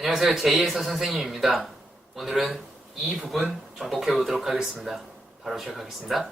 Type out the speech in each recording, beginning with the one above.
안녕하세요. 제이에서 선생님입니다. 오늘은 이 부분 정복해 보도록 하겠습니다. 바로 시작하겠습니다.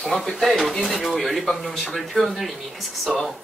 중학교 때 여기 있는 요 연립방정식을 표현을 이미 했었어.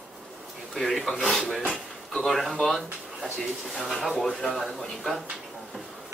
그 연립방정식을 그거를 한번 다시 재생을 하고 들어가는 거니까 어,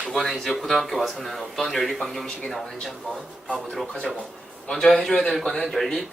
이번에 이제 고등학교 와서는 어떤 연립방정식이 나오는지 한번 봐보도록 하자고. 먼저 해줘야 될 거는 연립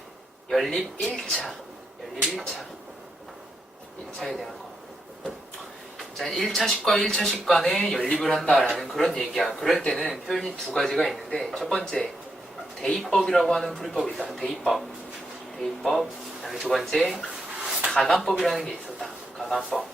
연립 1차 연립 1차 1차에 대한 거. 자, 1차 식과 1차식 간에 연립을 한다라는 그런 얘기야. 그럴 때는 표현이 두 가지가 있는데, 첫 번째, 대입법이라고 하는 풀이법이 있다. 대입법. 대입법. 그 다음에 두 번째, 가간법이라는 게 있었다. 가간법.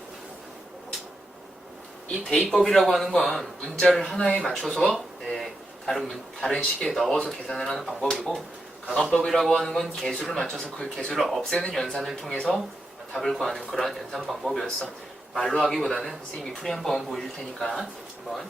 이 대입법이라고 하는 건 문자를 하나에 맞춰서 네, 다른 문, 다른 식에 넣어서 계산을 하는 방법이고, 가간법이라고 하는 건 개수를 맞춰서 그 개수를 없애는 연산을 통해서 답을 구하는 그런 연산 방법이었어. 말로 하기보다는 선생님이 풀이 한번 보여줄 테니까 한번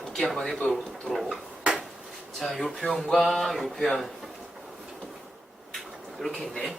복기 한번 해보도록. 자, 요 표현과 요 표현. 이렇게 있네.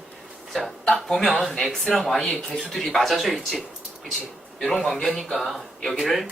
자, 딱 보면 x랑 y의 개수들이 맞아져 있지? 그치? 이런 관계니까 여기를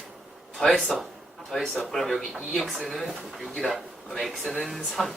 더했어. 더했어. 그럼 여기 2x는 6이다. 그럼 x는 3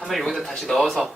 3을 여기다 다시 넣어서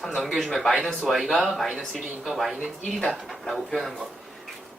3 넘겨주면 마이너스 y가 마이너스 1이니까 y는 1이다 라고 표현한 거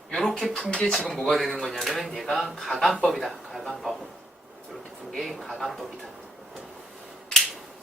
이렇게 푼 게 지금 뭐가 되는 거냐면 얘가 가간법이다. 가간법. 이렇게 푼 게 가간법이다.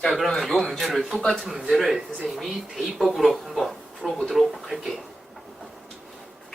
자 그러면 이 문제를 똑같은 문제를 선생님이 대입법으로 한번 풀어보도록 할게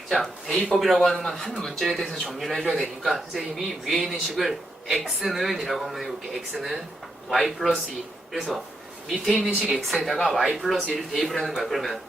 자 대입법이라고 하는 건 한 문제에 대해서 정리를 해줘야 되니까 선생님이 위에 있는 식을 x는 이라고 한번 해볼게 x는 y 플러스 2 그래서 밑에 있는 식 x에다가 y 플러스 1을 대입을 하는 거야. 그러면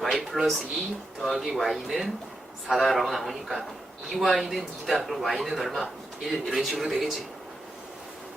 y 플러스 2 더하기 y는 4다라고 나오니까 2y는 2다. 그럼 y는 얼마? 1 이런 식으로 되겠지.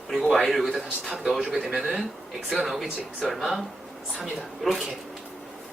그리고 y를 여기다 다시 탁 넣어주게 되면은 x가 나오겠지. x 얼마? 3이다. 이렇게.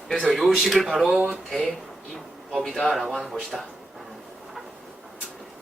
그래서 요 식을 바로 대입법이다라고 하는 것이다. 음.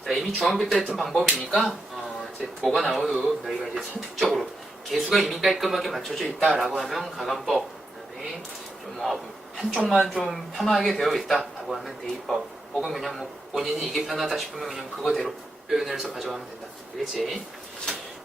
자, 이미 중학교 때 했던 방법이니까 어, 이제 뭐가 나와도 너희가 이제 선택적으로 개수가 이미 깔끔하게 맞춰져 있다라고 하면 가간법 그다음에 좀 어, 한쪽만 좀 편하게 되어 있다라고 하면 대입법. 혹은 그냥 뭐 본인이 이게 편하다 싶으면 그냥 그거대로 표현을 해서 가져가면 된다. 되겠지?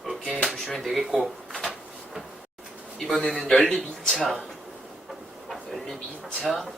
이렇게 보시면 되겠고. 이번에는 연립 2차. 연립 2차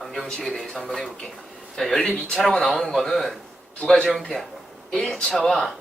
방정식에 대해서 한번 해볼게. 자 연립 2차라고 나오는 거는 두 가지 형태야. 1차와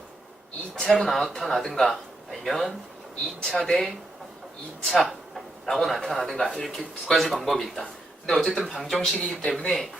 2차로 나타나든가 아니면 2차 대 2차라고 나타나든가 이렇게 두 가지 방법이 있다. 근데 어쨌든 방정식이기 때문에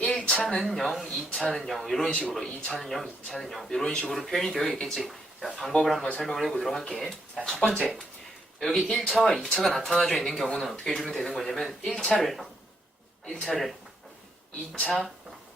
1차는 0, 2차는 0 이런 식으로 2차는 0, 2차는 0 이런 식으로 표현이 되어 있겠지. 자, 방법을 한번 설명을 해보도록 할게. 자, 첫 번째 여기 1차와 2차가 나타나져 있는 경우는 어떻게 해주면 되는 거냐면 1차를 1차를 2차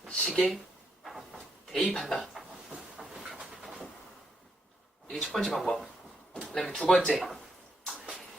식에 대입한다. 이게 첫 번째 방법. 그 다음에 두 번째.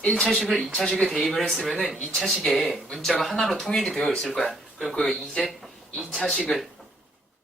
1차식을 2차식에 대입을 했으면은 2차식에 문자가 하나로 통일이 되어 있을 거야. 그럼 그 이제 2차식을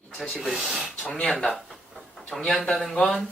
2차식을 정리한다. 정리한다는 건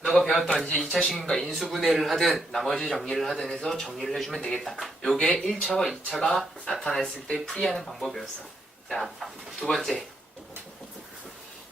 너가 배웠던 이제 2차식인가 인수분해를 하든 나머지 정리를 하든 해서 정리를 해주면 되겠다. 요게 1차와 2차가 나타났을 때 풀이하는 방법이었어. 자 두 번째.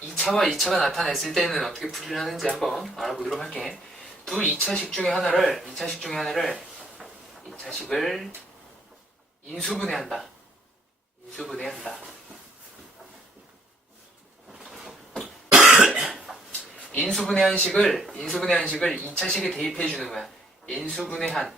2차와 2차가 나타냈을 때는 어떻게 풀이를 하는지 한번 알아보도록 할게. 두 2차식 중에 하나를 2차식 중에 하나를 2차식을 인수분해한다. 인수분해한다. 인수분해한 식을 인수분해한 식을 2차식에 대입해 주는 거야. 인수분해한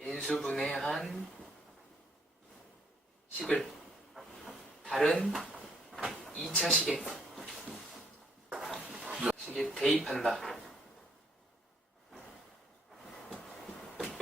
인수분해한 식을 다른 2차 식에 식에 대입한다.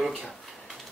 이렇게.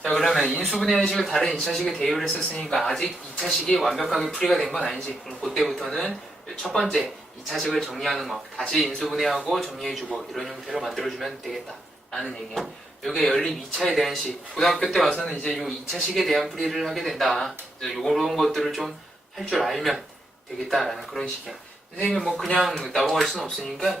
자 그러면 인수분해한 식을 다른 2차 식에 대입을 했었으니까 아직 2차 식이 완벽하게 풀이가 된 건 아니지. 그럼 그때부터는 첫 번째 2차 식을 정리하는 거 다시 인수분해하고 정리해주고 이런 형태로 만들어주면 되겠다. 라는 얘기야. 요게 연립 2차에 대한 식. 고등학교 때 와서는 이제 요 2차 식에 대한 풀이를 하게 된다. 요런 것들을 좀 할 줄 알면 되겠다라는 그런 식이야. 선생님은 뭐 그냥 넘어갈 수는 없으니까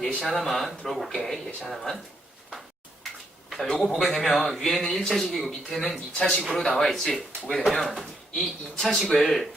예시 하나만 들어볼게. 예시 하나만. 자, 요거 보게 되면 위에는 1차식이고 밑에는 2차식으로 나와 있지. 보게 되면 이 2차식을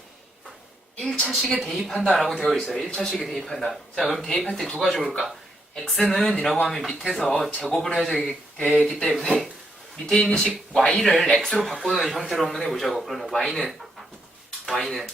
1차식에 대입한다라고 되어 있어요. 1차식에 대입한다. 자, 그럼 대입할 때 누가 좋을까? x는 이라고 하면 밑에서 제곱을 해야 되기 때문에 밑에 있는 식 y를 x로 바꾸는 형태로 한번 해보자고. 그러면 y는 y는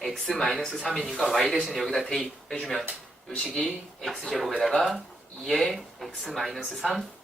x-3이니까 y 대신 여기다 대입해주면 요 식이 x제곱에다가 2의 x-3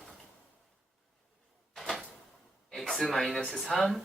x-3은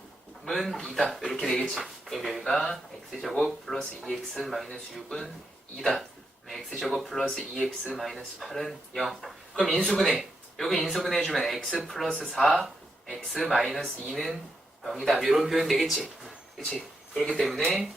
2다. 이렇게 되겠지. 그럼 여기가 x제곱 플러스 2x-6은 2다. x제곱 플러스 2x-8은 0 그럼 인수분해. 여기 인수분해 해주면 x 플러스 4 x-2는 0이다. 이런 표현 되겠지? 그렇지 그렇기 때문에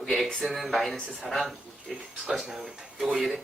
여기 x는 마이너스 4랑 이렇게 두 가지 나오겠다. 이거 이해돼?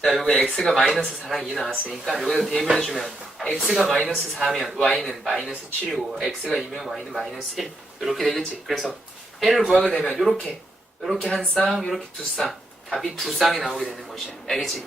자 여기 x가 마이너스 4랑 2 나왔으니까 여기다 대입을 해주면 x가 마이너스 4면 y는 마이너스 7이고 x가 2면 y는 마이너스 1 이렇게 되겠지? 그래서 해를 구하게 되면 이렇게 이렇게 한 쌍 이렇게 두 쌍. 답이 두 쌍이 나오게 되는 것이야. 알겠지?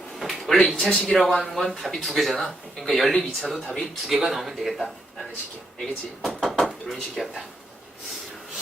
원래 2차식이라고 하는 건 답이 두 개잖아. 그러니까 연립 2차도 답이 두 개가 나오면 되겠다. 라는 식이야. 알겠지? 이런 식이었다.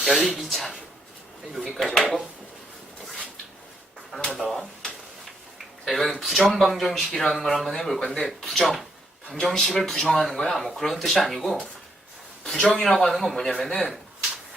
연립 2차. 여기까지 하고 하나만 더 자, 이거는 부정 방정식이라는 걸 한번 해볼 건데 부정. 방정식을 부정하는 거야. 뭐 그런 뜻이 아니고 부정이라고 하는 건 뭐냐면은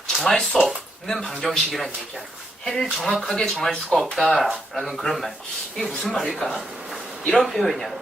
정할 수 없는 방정식이란 얘기야. 해를 정확하게 정할 수가 없다라는 그런 말. 이게 무슨 말일까? 이런 표현이야.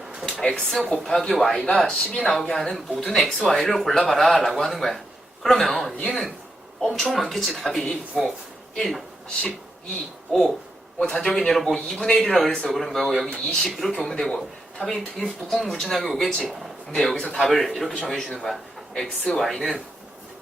X 곱하기 y가 10이 나오게 하는 모든 x, y를 골라봐라 라고 하는 거야. 그러면 얘는 엄청 많겠지 답이. 뭐 1, 10, 2, 5, 뭐 단적인 예로 뭐 2분의 1이라 그랬어. 그럼 뭐 여기 20 이렇게 오면 되고 답이 되게 무궁무진하게 오겠지. 근데 여기서 답을 이렇게 정해주는 거야. x, y는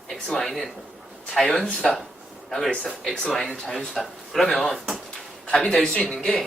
x, y는 자연수다. 라고 그랬어. x, y는 자연수다. 그러면 답이 될 수 있는 게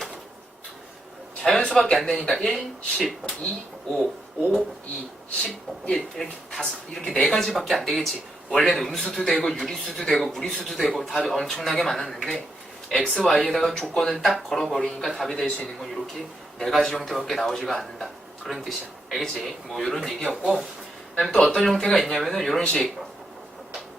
자연수밖에 안 되니까 1, 10, 2, 5, 5, 2, 11 이렇게 다섯 이렇게 네 가지밖에 안 되겠지. 원래는 음수도 되고 유리수도 되고 무리수도 되고 답이 엄청나게 많았는데 x, y에다가 조건을 딱 걸어버리니까 답이 될 수 있는 건 이렇게 네 가지 형태밖에 나오지가 않는다. 그런 뜻이야. 알겠지? 뭐 이런 얘기였고 그다음에 또 어떤 형태가 있냐면은 이런 식.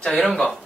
자 이런 거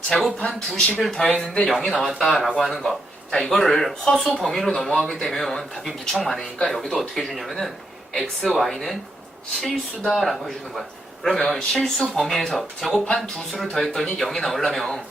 제곱한 두 식을 더했는데 0이 나왔다라고 하는 거. 자 이거를 허수 범위로 넘어가게 되면 답이 무척 많으니까 여기도 어떻게 주냐면은 x, y는 실수다라고 해주는 거야. 그러면 실수 범위에서 제곱한 두 수를 더했더니 0이 나오려면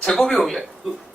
제곱이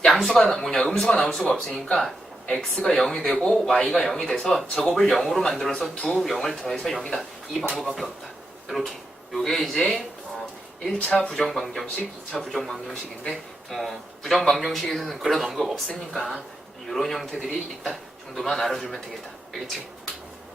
양수가 나- 뭐냐 음수가 나올 수가 없으니까 x가 0이 되고 y가 0이 돼서 제곱을 0으로 만들어서 두 0을 더해서 0이다. 이 방법밖에 없다. 이렇게. 요게 이제 어, 1차 부정방정식, 2차 부정방정식인데 어, 부정방정식에서는 그런 언급 없으니까 이런 형태들이 있다 정도만 알아주면 되겠다. 알겠지?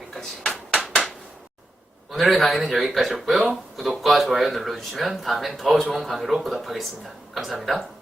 여기까지. 오늘의 강의는 여기까지였고요. 구독과 좋아요 눌러주시면 다음엔 더 좋은 강의로 보답하겠습니다. 감사합니다.